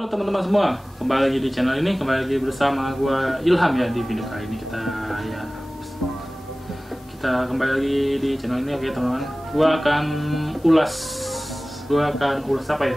Halo teman-teman semua, kembali lagi di channel ini, kembali lagi bersama gua Ilham ya di video kali ini kita ya kita kembali lagi di channel ini oke teman-teman. Gua akan ulas, gua akan ulas apa ya?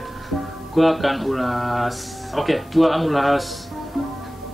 Gua akan ulas, oke, gua akan ulas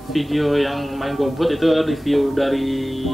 video yang main buat itu review dari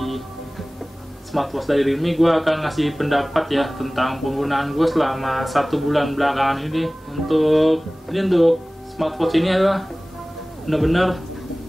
smartwatch dari Realme gue akan ngasih pendapat ya tentang penggunaan gue selama satu bulan belakangan ini untuk ini untuk smartwatch ini adalah benar-benar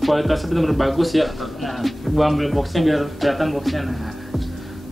kualitasnya benar-benar bagus ya. Nah gue ambil boxnya biar kelihatan boxnya. Nah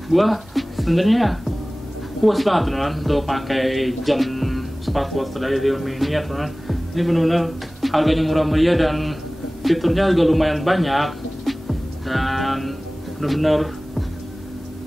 gue sebenarnya puas banget teman untuk pakai jam smartwatch dari Realme ini ya teman ini benar-benar harganya murah meriah dan fiturnya juga lumayan banyak dan benar-benar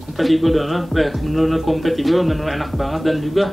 kompatibel dengan eh, benar-benar kompatibel benar-benar enak banget dan juga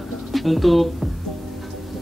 untuk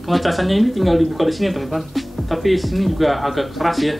pengecasannya ini tinggal dibuka di sini teman-teman. Tapi sini juga agak keras ya.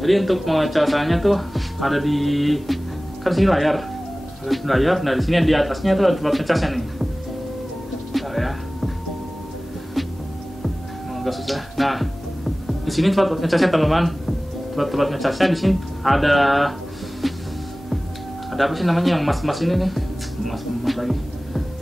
Jadi untuk pengecasannya tuh ada di kan sini layar. Ada di layar nah di sini di atasnya tuh ada tempat ngecasnya nih. Bentar ya. Agak susah. Nah di sini tempat ngecasnya teman-teman. Tempat-tempat ngecasnya di sini ada ada apa sih namanya? Yang mas-mas ini nih. Mas mas lagi.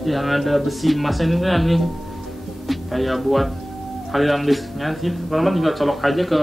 Yang ada besi emas ini kan nih kayak buat aliran listriknya sih teman-teman tinggal colok aja ke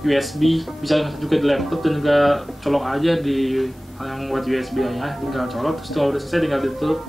USB bisa juga di laptop dan juga colok aja di yang buat USB nya tinggal colok terus kalau udah selesai tinggal ditutup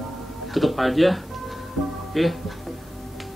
tutup aja. Oke.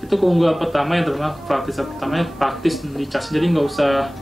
Itu keunggulan pertama yang terutama praktis pertamanya praktis dicas jadi nggak usah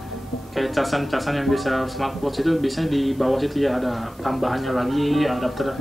kayak casan-casan yang bisa smartwatch itu biasanya di bawah situ ya ada tambahannya lagi adapter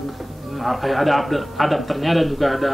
ada adapternya dan juga ada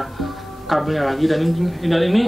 kabelnya lagi dan ini dan ini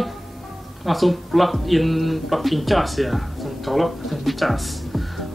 langsung plug in plug in cas ya. Langsung colok langsung cas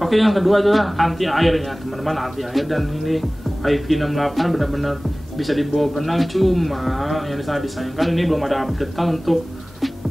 oke yang kedua adalah anti airnya. Teman-teman anti air dan ini IP68 benar-benar bisa dibawa benang. Cuma yang sangat disayangkan ini belum ada update kan untuk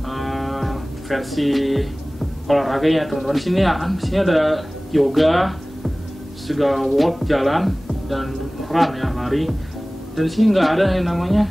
uh, versi olahraganya teman-teman. Di sini ya sini ada yoga juga walk jalan dan run ya lari. Dan sini nggak ada yang namanya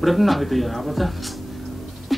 berenang gitu ya apa tuh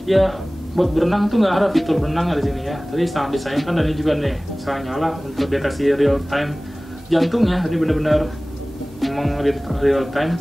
ya buat berenang tuh nggak ada fitur berenang di sini ya. Tadi sangat disayangkan dan ini juga nih saya nyala untuk deteksi real time jantungnya. Ini benar-benar memang real time.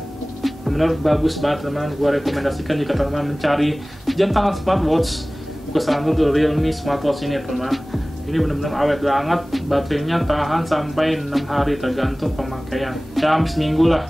Benar bagus banget teman-teman. Gua rekomendasikan jika teman-teman mencari jam tangan smartwatch gue sarankan untuk Realme smartwatch ini teman ini benar-benar awet banget baterainya tahan sampai 6 hari tergantung pemakaian. Ya seminggu lah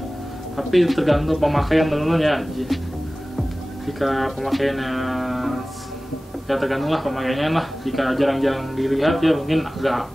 tapi tergantung pemakaian teman-teman ya jika pemakaiannya ya tergantung lah pemakaiannya lah. Jika jarang-jarang dilihat ya mungkin agak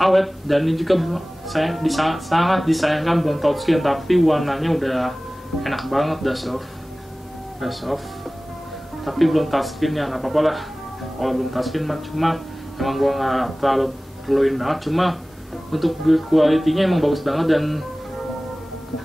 awet. Dan ini juga saya disa sangat disayangkan belum touchscreen tapi warnanya udah enak banget udah soft udah soft tapi belum touchscreen ya nggak apa-apa lah. Kalau belum touchscreen mah cuma emang gua nggak terlalu perluin banget. Cuma untuk build quality-nya emang bagus banget dan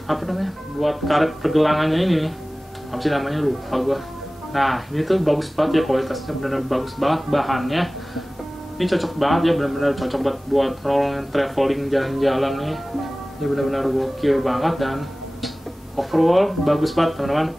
apa namanya buat karet pergelangannya ini nih apa sih namanya? Lupa gua. Nah ini tuh bagus banget ya kualitasnya benar-benar bagus banget bahannya. Ini cocok banget ya benar-benar cocok buat buat rolling traveling jalan-jalan nih. Ini benar-benar gokil banget dan overall bagus banget teman-teman.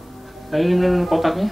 Dan ini benar-benar kotaknya.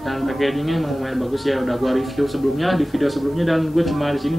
Dan packagingnya emang lumayan bagus ya udah gua review sebelumnya di video sebelumnya dan gue cuma di sini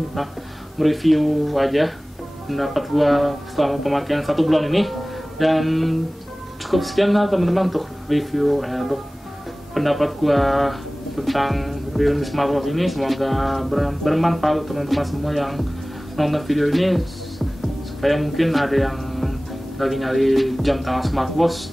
mereview aja pendapat gua selama pemakaian satu bulan ini. Dan cukup sekian lah teman-teman untuk review eh, untuk pendapat gua tentang Realme smartwatch ini. Semoga bermanfaat teman-teman semua yang nonton video ini. Supaya mungkin ada yang lagi nyari jam tangan smartwatch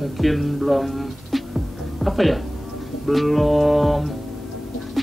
mungkin belum apa ya belum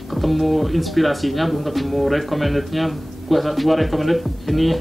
ketemu inspirasinya belum ketemu recommendednya. Gua gua recommended ini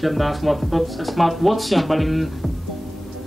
jam tangan smartwatch smartwatch yang paling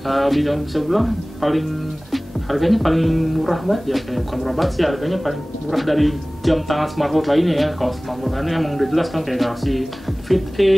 uh, bisa bisa bilang paling harganya paling murah banget. Ya kayak bukan murah banget sih harganya paling murah dari jam tangan smartwatch lainnya ya. Kalau smartwatch lainnya emang udah jelas kan kayak Galaxy Fit A,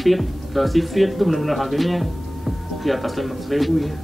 Fit, Galaxy Fit itu benar-benar harganya di atas 500 ribu ya.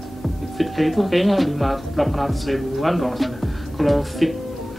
Fit A itu kayaknya 5 800 ribuan kalau salah. Kalau fit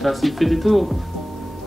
Galaxy Fit itu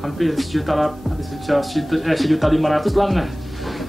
hampir sejuta lah sejuta eh sejuta lima ratus lah nah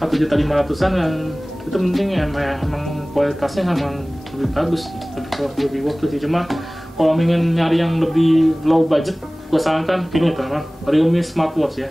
atau juta lima ratusan yang itu penting ya emang, emang kualitasnya emang lebih bagus lebih lebih waktu sih. Cuma kalau ingin nyari yang lebih low budget gue sarankan ini teman-teman Realme smartwatch ya.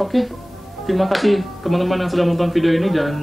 Oke. Terima kasih teman-teman yang sudah menonton video ini. Dan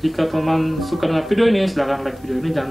jika teman suka dengan video ini silahkan like video ini. Dan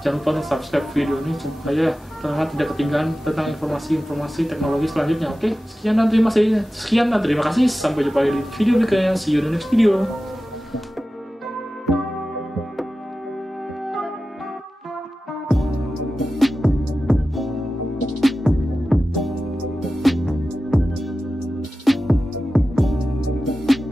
jangan lupa untuk subscribe video ini supaya teman-teman tidak ketinggalan tentang informasi-informasi teknologi selanjutnya. Oke. Sekian dan terima kasih. Sekian dan terima kasih. Sampai jumpa di video berikutnya. See you in the next video